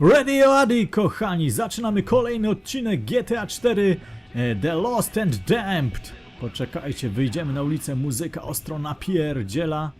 Ready Adi, kochani, zaczynamy kolejny odcinek GTA 4 e, The Lost and Damned. Poczekajcie, wyjdziemy na ulicę, muzyka ostro napierdziela.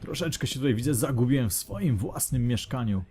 Troszeczkę się tutaj widzę, zagubiłem w swoim własnym mieszkaniu.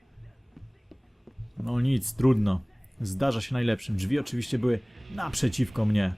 No nic, trudno. Zdarza się najlepszym. Drzwi oczywiście były naprzeciwko mnie.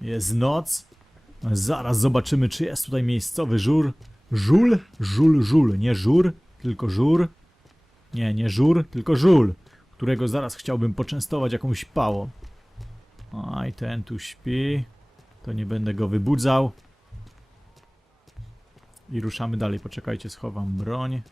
Jest noc. Zaraz zobaczymy, czy jest tutaj miejscowy żur. Żul? Żul, żul. Nie żur, tylko żur. Nie, nie żur, tylko żul, którego zaraz chciałbym poczęstować jakąś pałą. Aj, ten tu śpi. To nie będę go wybudzał. I ruszamy dalej. Poczekajcie, schowam broń.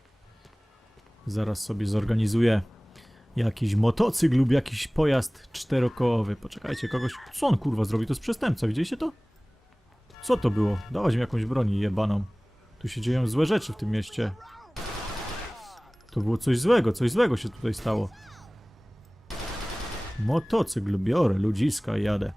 Zaraz sobie zorganizuję jakiś motocykl lub jakiś pojazd czterokołowy. Poczekajcie, kogoś... Co on kurwa zrobi? To jest przestępca, widzieliście to? Co to było? Dawać mi jakąś broń jebaną. Tu się dzieją złe rzeczy w tym mieście. To było coś złego, coś złego się tutaj stało. Motocykl biorę, ludziska jadę.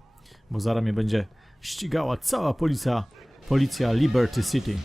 Bo zaraz mnie będzie ścigała cała policja, policja Liberty City.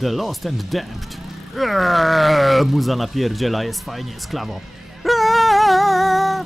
The Lost and Damned. Eee, muza napierdziela, jest fajnie, jest klawo. Eee!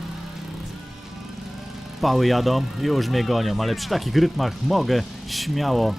Pały jadą, już mnie gonią, ale przy takich rytmach mogę śmiało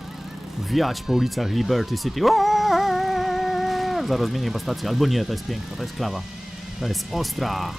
wiać po ulicach Liberty City. Eee! Zaraz zmienię chyba stację, albo nie, to jest piękna, to jest klawa. To jest ostra.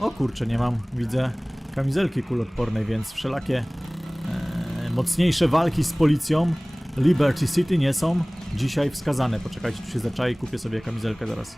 O kurczę, nie mam, widzę, kamizelki kulodpornej, więc wszelakie e, mocniejsze walki z policją Liberty City nie są dzisiaj wskazane. Poczekajcie, tu się zaczai, kupię sobie kamizelkę zaraz.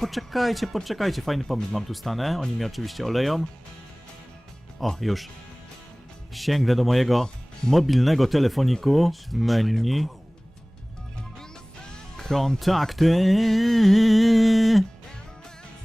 Poczekajcie, poczekajcie, fajny pomysł mam tu stanę, oni mnie oczywiście oleją. O, już. Sięgnę do mojego mobilnego telefoniku, menu. Kontakty.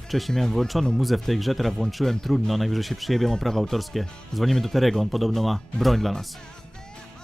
Wcześniej miałem włączoną muzę w tej grze, teraz włączyłem trudno, najwyżej się przyjebią o prawa autorskie. Dzwonimy do Terego, on podobno ma broń dla nas.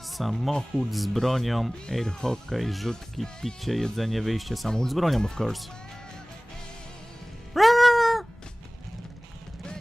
Samochód z bronią, air hockey, rzutki, picie, jedzenie, wyjście, samochód z bronią, of course.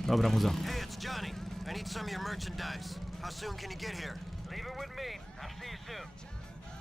Dobra, muza. Hey, it's Johnny. I need some of your merchandise. How soon can you get here?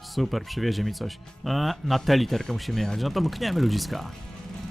Super, przywiezie mi coś. E, na tę literkę musimy jechać. No to mkniemy ludziska.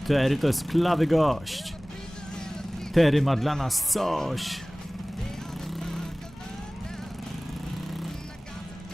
Terry to jest klawy gość. Terry ma dla nas coś.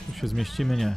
Tu się zmieścimy? Nie.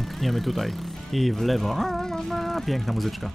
Mkniemy tutaj. I w lewo. A, a, a, Piękna muzyczka.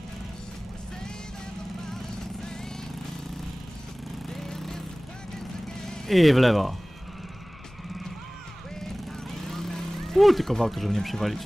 I w lewo. Uuu, tylko w auto, żeby nie przywalić.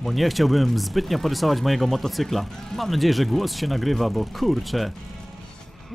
Bo nie chciałbym zbytnio porysować mojego motocykla. Mam nadzieję, że głos się nagrywa, bo kurczę.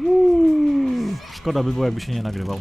Uuu, szkoda by było, jakby się nie nagrywał.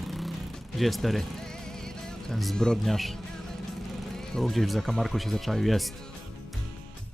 Gdzie jest Tery? Ten zbrodniarz. Tu gdzieś w zakamarku się zaczaił. Jest.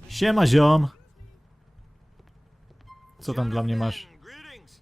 Siema, ziom! Co tam dla mnie masz? Greetings.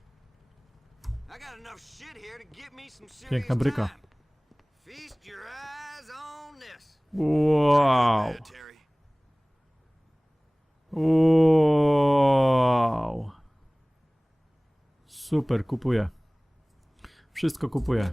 I got enough shit here to get me some serious Piękna bryka. time. Feast your eyes on this. Wow! Wow. Super, kupuję. Wszystko kupuję.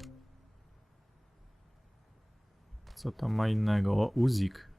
Co tam ma innego? O, Uzik.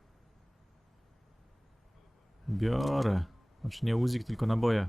Biorę. Znaczy nie Uzik, tylko naboje.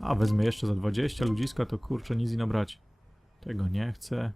A, wezmę jeszcze za 20 ludziska, to kurczę nic ino brać. Tego nie chcę.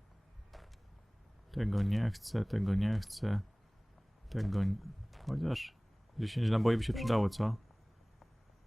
Tego nie chcę, tego nie chcę. Tego... n- Chociaż... 10 naboi by się przydało, co?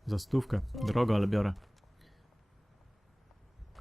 Za stówkę. Drogo, ale biorę.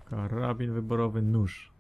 Karabin wyborowy, nóż.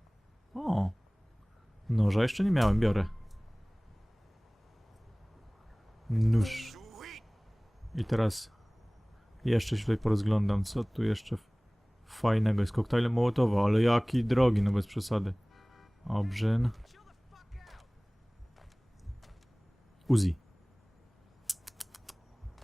O! Noża jeszcze nie miałem, biorę. Nóż. I teraz jeszcze się tutaj porozglądam, co tu jeszcze fajnego. Jest koktajl Mołotowa, ale jaki drogi, no bez przesady. Obrzyn. Uzi.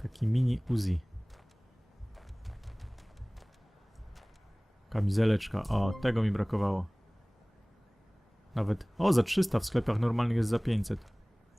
Taki mini Uzi. Kamizeleczka. O, tego mi brakowało. Nawet... O, za 300 w sklepach normalnych jest za 500.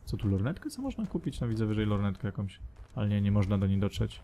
Co tu, lornetkę co można kupić? No widzę wyżej lornetkę jakąś. Ale nie, nie można do niej dotrzeć.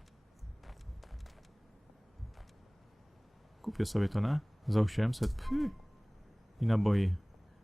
Kupię sobie to, ne? Za 800. Py. I naboi.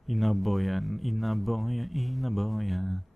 I naboje, i naboje, i naboje.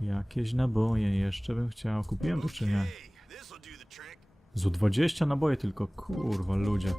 Jakieś naboje jeszcze bym chciał. Kupiłem to czy nie? Za 20 naboje tylko, kurwa ludzie.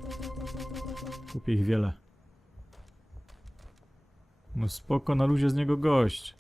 Kupię ich wiele. No spoko, na luzie z niego gość.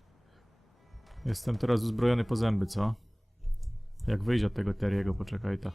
Jestem teraz uzbrojony po zęby, co? Jak wyjść od tego Teriego, poczekaj ta.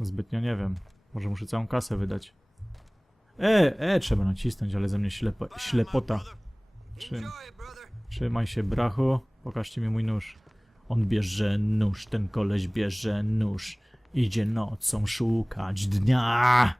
Zbytnio nie wiem. Może muszę całą kasę wydać. E, e, trzeba nacisnąć, ale ze mnie ślepo, ślepota. Czym? Trzymaj się, brachu. Pokażcie mi mój nóż. On bierze nóż, ten koleś bierze nóż. Idzie nocą szukać dnia.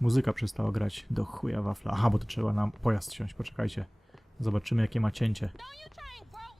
Muzyka przestała grać do chuja wafla. Aha, bo to trzeba na pojazd siąść. Poczekajcie. Zobaczymy, jakie ma cięcie.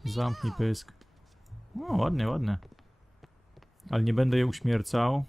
Zamknij pysk. O, ładnie, ładnie. Ale nie będę je uśmiercał.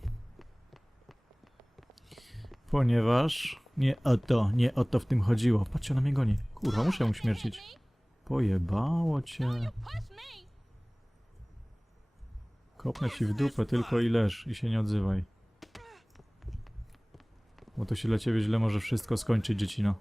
Ponieważ nie o to, nie o to w tym chodziło. Patrzcie, ona mnie goni. Kurwa, muszę ją uśmiercić. Pojebało cię. Kopnę ci w dupę, tylko i leż i się nie odzywaj. Bo to się dla ciebie źle może wszystko skończyć, dziecino.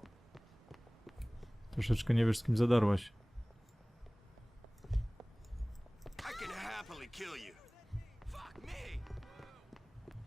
Troszeczkę nie wiesz z kim zadarłaś.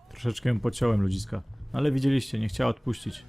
Troszeczkę ją pociąłem, ludziska. No Ale widzieliście, nie chciała odpuścić.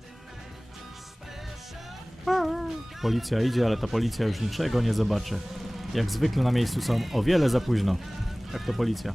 Policja idzie, ale ta policja już niczego nie zobaczy. Jak zwykle na miejscu są o wiele za późno. Jak to policja.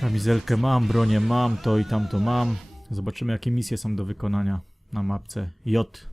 Kamizelkę mam, bronię mam, to i tamto mam. Zobaczymy jakie misje są do wykonania na mapce. J.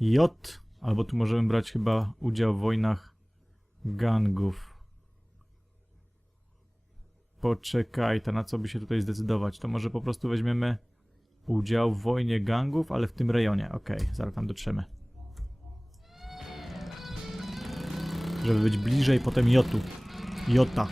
J. Albo tu możemy brać chyba udział w wojnach gangów. Poczekaj, to na co by się tutaj zdecydować? To może po prostu weźmiemy udział w wojnie gangów, ale w tym rejonie. Okej, zaraz tam dotrzemy. Żeby być bliżej potem Jotu. Jota.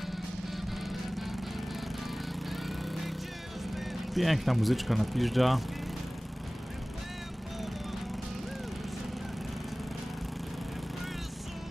Piękna muzyczka napiżdża.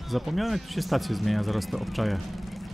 Zapomniałem jak tu się stację zmienia, zaraz to obczaję.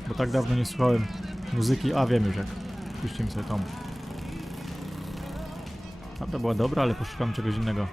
Bo tak dawno nie słuchałem muzyki, a wiem już jak. Puścimy sobie tą. A to była dobra, ale poszukam czegoś innego.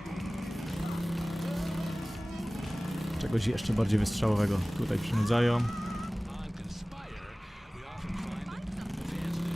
Czegoś jeszcze bardziej wystrzałowego. Tutaj przynudzają.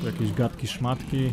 Tu jakieś gadki, szmatki.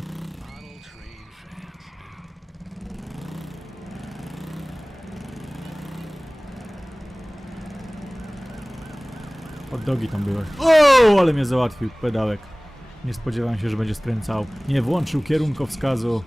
Hot dogi tam były. O, ale mnie załatwił pedałek. Nie spodziewałem się, że będzie skręcał. Nie włączył kierunkowskazu.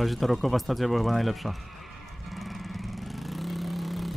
Razie ta rokowa stacja była chyba najlepsza.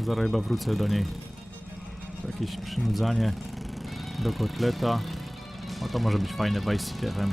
Zaraz chyba wrócę do niej. To jakieś przynudzanie do kotleta. O to może być fajne w FM.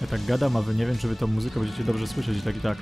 Ja tak gadam, a wy nie wiem, czy wy tą muzykę będziecie dobrze słyszeć i tak i tak.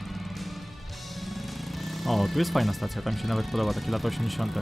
O, tu jest fajna stacja, tam się nawet podoba, takie lata 80.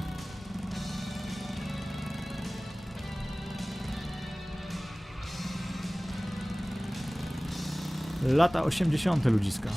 Lata 80. ludziska.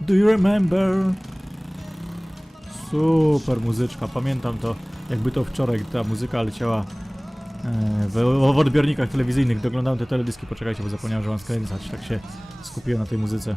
Do you remember? Super muzyczka, pamiętam to, jakby to wczoraj ta muzyka leciała e, w, w odbiornikach telewizyjnych. Doglądałem te teledyski, poczekajcie, bo zapomniałem, że mam skręcać, tak się skupiłem na tej muzyce.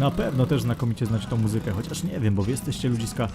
Na pewno też znakomicie znacie tą muzykę, chociaż nie wiem, bo wy jesteście ludziska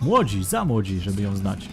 młodzi, za młodzi, żeby ją znać.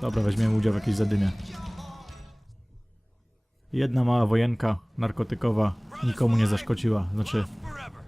Dobra, weźmiemy udział w jakiejś zadymie. Jedna mała wojenka narkotykowa nikomu nie zaszkodziła, znaczy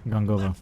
gangowa.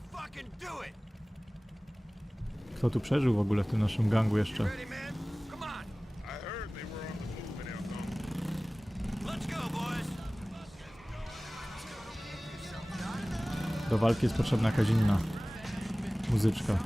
Kto tu przeżył w ogóle w tym naszym gangu jeszcze? Do walki jest potrzebna jakaś inna muzyczka.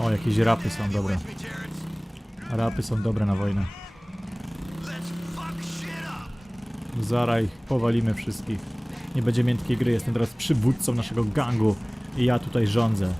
O, jakieś rapy są dobre. Rapy są dobre na wojnę. Zaraj, powalimy wszystkich. Nie będzie miętkiej gry, jestem teraz przywódcą naszego gangu i ja tutaj rządzę.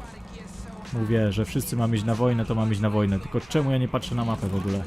Mówię, że wszyscy mamy iść na wojnę, to mamy iść na wojnę. Tylko czemu ja nie patrzę na mapę w ogóle?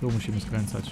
Tu musimy skręcać.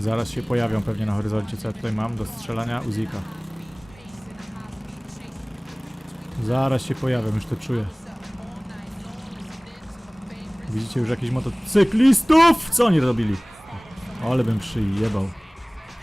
Zaraz się pojawią pewnie na horyzoncie. Co ja tutaj mam do strzelania? Uzika. Zaraz się pojawią, już to czuję. Widzicie już jakichś motocyklistów? Co oni robili? Ale bym szyi jebał.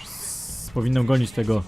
S- Powinno gonić tego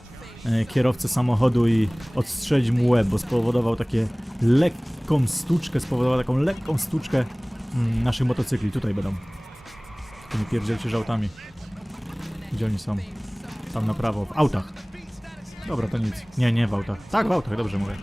e, kierowcę samochodu i odstrzelić mu łeb, bo spowodował takie lekką stuczkę, spowodował taką lekką stuczkę mm, naszych motocykli. Tutaj będą. Nie pierdzielcie żałtami. Gdzie oni są? Tam na prawo, w autach. Dobra, to nic. Nie, nie w autach. Tak, w autach, dobrze mówię.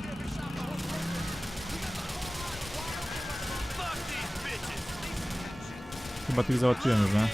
Chyba tych załatwiłem już, nie?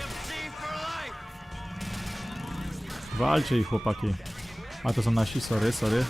Walcie ich chłopaki. A to są nasi, sorry, sorry.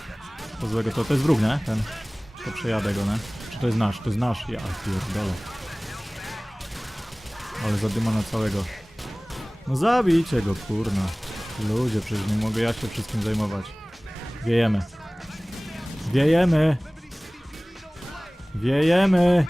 To złego, to, to jest wróg, nie? Ten. To przejadę go, nie? Czy to jest nasz? To jest nasz. Ja pierdolę. Ale zadyma na całego. No zabijcie go, kurna. Ludzie, przecież nie mogę ja się wszystkim zajmować. Wiejemy. Wiejemy! Wiejemy!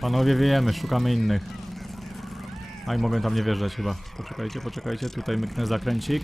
Panowie wiejemy, szukamy innych. Aj, mogę tam nie wjeżdżać chyba. Poczekajcie, poczekajcie, tutaj myknę zakręcik.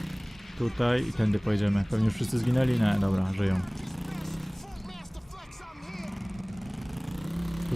Tutaj i tędy pojedziemy. Pewnie już wszyscy zginęli? Nie, dobra, żyją.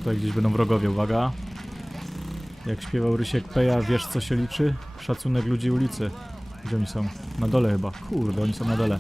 Tutaj gdzieś będą wrogowie, uwaga. Jak śpiewał Rysiek Peja, wiesz co się liczy? Szacunek ludzi ulicy. Gdzie oni są? Na dole chyba. Kurde, oni są na dole.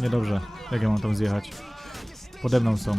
Niedobrze. Jak ja mam tam zjechać? Pode mną są.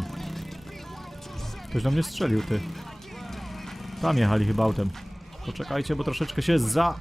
Ktoś do mnie strzelił, ty. Tam jechali chyba autem. Poczekajcie, bo troszeczkę się za...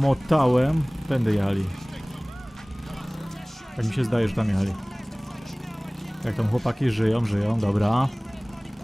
Motałem. Tędy jechali. Tak mi się zdaje, że tam jechali. Jak tam chłopaki żyją, żyją, dobra.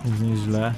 Nic nie jest źle.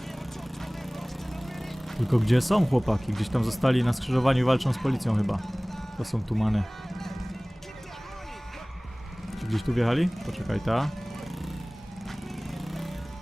Tylko gdzie są chłopaki? Gdzieś tam zostali na skrzyżowaniu walczą z policją chyba. To są tumany. Czy gdzieś tu wjechali? Poczekaj, ta.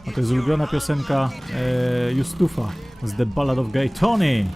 A to jest ulubiona piosenka e, Justufa z The Ballad of Gay Tony.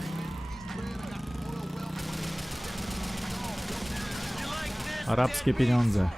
Arabskie pieniądze.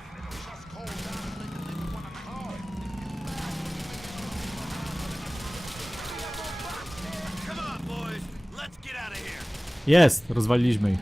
Come on, boys. Let's get out of here. Jest! Rozwaliliśmy ich.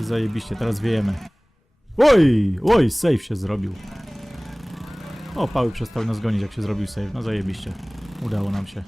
I zajebiście, teraz wiejemy. Oj! Oj, save się zrobił. O, pały przestał nas gonić, jak się zrobił save. No zajebiście. Udało nam się.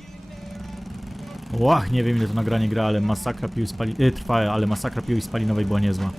Łach, nie wiem ile to nagranie gra, ale masakra pił spali... E, trwa, ale masakra pił spalinowej była niezła.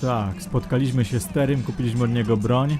Tak, spotkaliśmy się z Terym, kupiliśmy od niego broń.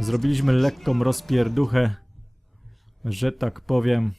Zrobiliśmy lekką rozpierduchę że tak powiem,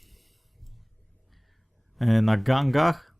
e, na gangach.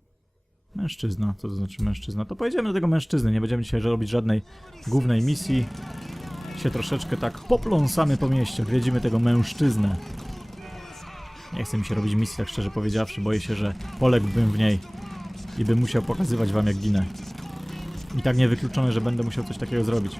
Mężczyzna, co to znaczy mężczyzna? To pojedziemy do tego mężczyzny, nie będziemy dzisiaj robić żadnej głównej misji. Się troszeczkę tak popląsamy po mieście, odwiedzimy tego mężczyznę. Nie chce mi się robić misji, tak szczerze powiedziawszy, boję się, że poległbym w niej i bym musiał pokazywać wam jak ginę. I tak niewykluczone, że będę musiał coś takiego zrobić.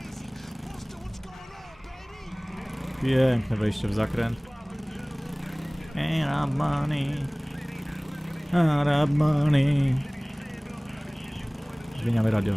Piękne wejście w zakręt. Arab money. Arab money. Zmieniamy radio.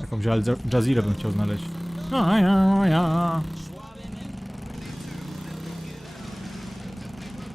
Jakąś Al Jazeera bym chciał znaleźć. A ja, ja.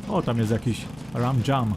O, tam jest jakiś Ram Jam.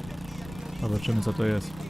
Zobaczymy co to jest.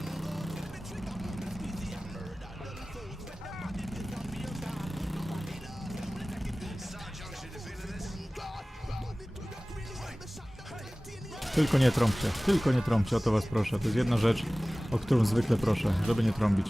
Tylko nie trąbcie, tylko nie trąbcie, o to was proszę. To jest jedna rzecz, o którą zwykle proszę, żeby nie trąbić.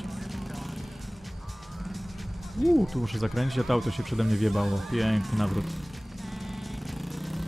Uuu, tu muszę zakręcić, a to auto się przede mnie wjebało. Piękny nawrót.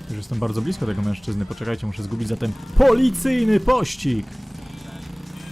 Już jestem bardzo blisko tego mężczyzny, poczekajcie, muszę zgubić zatem policyjny pościg!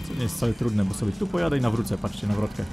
Co nie jest wcale trudne, bo sobie tu pojadę i nawrócę, patrzcie, nawrotkę.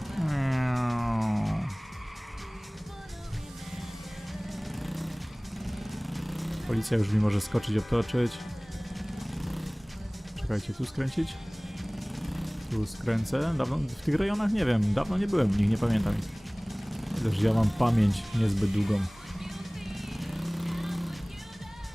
Policja już mi może skoczyć, obtoczyć. Czekajcie, tu skręcić? Tu skręcę. Dawno w tych rejonach nie wiem, dawno nie byłem w nich, nie pamiętam. Chociaż ja mam pamięć niezbyt długą.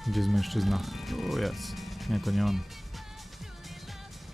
Gdzie jest mężczyzna? Tu jest. Nie, to nie on.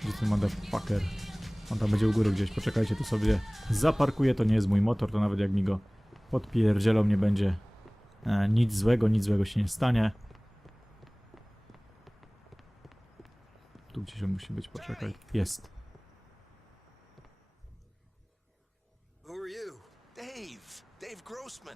Gdzie ten motherfucker? On tam będzie u góry gdzieś. Poczekajcie, tu sobie zaparkuję. To nie jest mój motor, to nawet jak mi go podpierdzielą, nie będzie e, nic złego, nic złego się nie stanie. Tu gdzieś on musi być, poczekaj. Jest.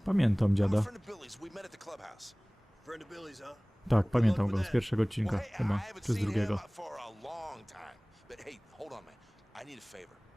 Pamiętam dziada. Tak, pamiętam go z pierwszego odcinka, chyba, czy z drugiego.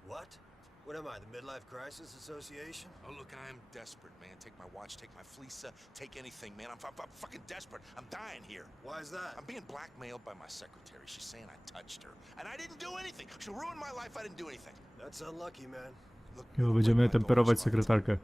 What? What am I, the Midlife Crisis Association? Oh, look, I am desperate, man. Take my watch, take my fleece, uh, take anything, man. I'm, I'm, I'm fucking desperate. I'm dying here. Why is that? I'm being blackmailed by my secretary. She's saying I touched her. And I didn't do anything. She ruined my life. I didn't do anything. That's unlucky, man. Look, Chyba look, będziemy my temperować daughter's life. sekretarkę.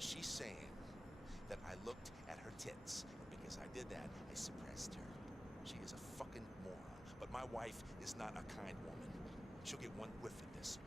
She's saying that I looked at her tits, and because I did that, I suppressed her. She is a fucking moron. But my wife is not a kind woman. She'll get one whiff at this.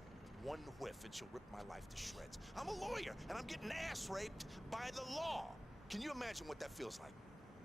One whiff, and she'll rip my life to shreds. I'm a lawyer, and I'm getting ass raped by the law. Can you imagine what that feels like?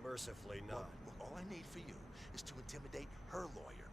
Mercifully Well, not. look, all I need for you is to intimidate her lawyer.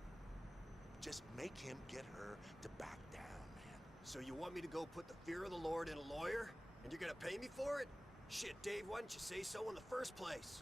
Just make him get her to back down, man. So you want me to go put the fear of the Lord in a lawyer? And you're gonna pay me for it? Shit, Dave, why didn't you say so in the first place?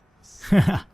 Ha ha.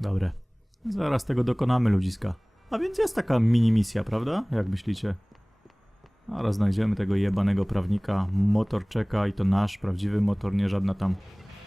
Dobre. Zaraz tego dokonamy, ludziska. A więc jest taka mini misja, prawda? Jak myślicie? Zaraz znajdziemy tego jebanego prawnika. Motor czeka i to nasz, prawdziwy motor, nie żadna tam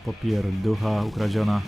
popierducha ukradziona.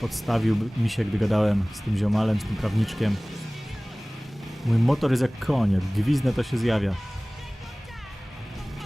Podstawił mi się, gdy gadałem z tym ziomalem, z tym prawniczkiem. Mój motor jest jak koń, jak gwiznę to się zjawia.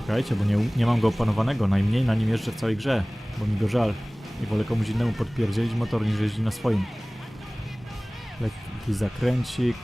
Czekajcie, bo nie, nie mam go opanowanego, najmniej na nim jeżdżę w całej grze, bo mi go żal. I wolę komuś innemu podpierdzielić motor niż jeździć na swoim. Lekki zakręcik.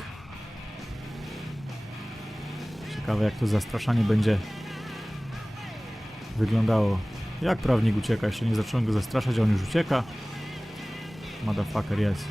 Ciekawe jak to zastraszanie będzie wyglądało. Jak prawnik ucieka? Jeszcze nie zacząłem go zastraszać, a on już ucieka. Motherfucker jest.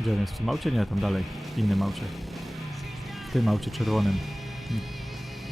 Gdzie on jest? W tym aucie? Nie, tam dalej. W innym aucie. W tym aucie czerwonym.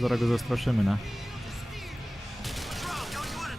Zaraz go zastraszymy, wanna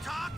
talk?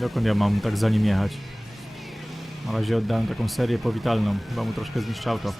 Dokąd ja mam tak za nim jechać? Na razie oddałem taką serię powitalną. Chyba mu troszkę zniszczał to.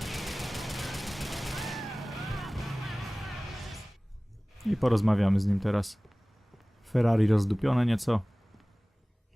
Porozmawiamy z nim teraz. Ferrari rozdupione nieco.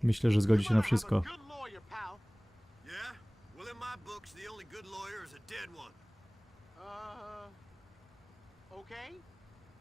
Myślę, że zgodzi się na wszystko. Uh.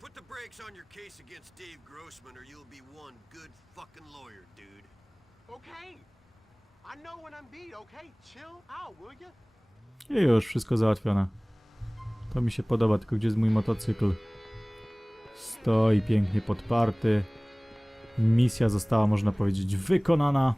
Put the brakes on your case against Dave Grossman, or you'll be one good fucking lawyer, dude. Okay. I know when I'm beat, okay? Chill out, will you? I już, wszystko załatwione. To mi się podoba, tylko gdzie jest mój motocykl? Stoi pięknie podparty. Misja została, można powiedzieć, wykonana.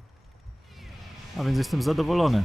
A więc jestem zadowolony.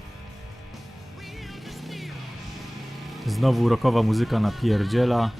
Znowu rokowa muzyka na pierdziela.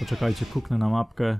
Poczekajcie, puknę na mapkę.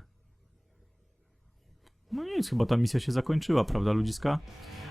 No nic, chyba ta misja się zakończyła, prawda ludziska?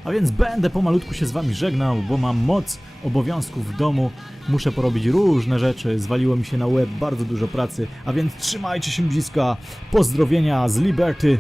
A więc będę pomalutku się z wami żegnał, bo mam moc obowiązków w domu. Muszę porobić różne rzeczy, zwaliło mi się na łeb bardzo dużo pracy, a więc trzymajcie się bliska. Pozdrowienia z Liberty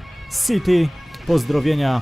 City, pozdrowienia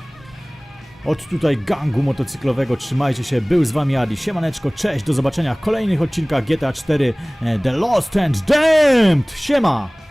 od tutaj gangu motocyklowego. Trzymajcie się, był z wami Adi, siemaneczko, cześć, do zobaczenia w kolejnych odcinkach GTA 4 e, The Lost and Damned, siema!